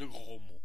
de gros mots.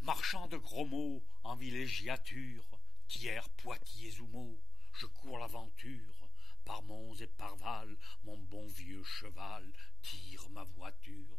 Marchand de gros mots en villégiature, Thiers, Poitiers ou Meaux, je cours l'aventure, par monts et par Val, mon bon vieux cheval tire ma voiture.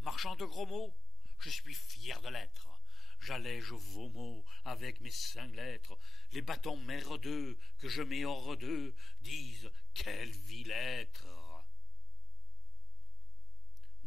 Marchand de gros mots, je suis fier de l'être. J'allège vos mots avec mes cinq lettres. Les bâtons merdeux que je mets hors d'eux disent quelle vil être.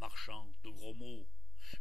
Marchand de gros mots,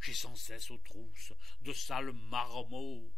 j'ai sans cesse aux trousses de sales marmots,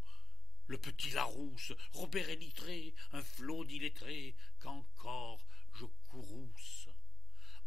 le petit Larousse, Robert et un flot d'illettrés qu'encore je courrousse.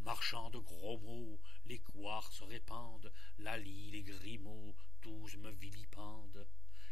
Marchand de gros mots, les couards se répandent, la lie, les grimaud, tous me vilipendent,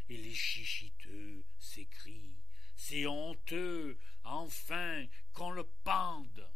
et les chichiteux s'écrient, c'est honteux, enfin, qu'on le pende.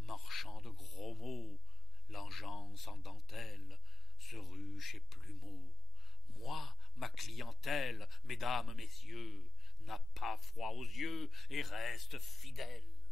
Marchand de gros mots, dentelle, se ruche et plumeau. Moi, ma clientèle, mesdames, messieurs, n'a pas froid aux yeux et reste fidèle.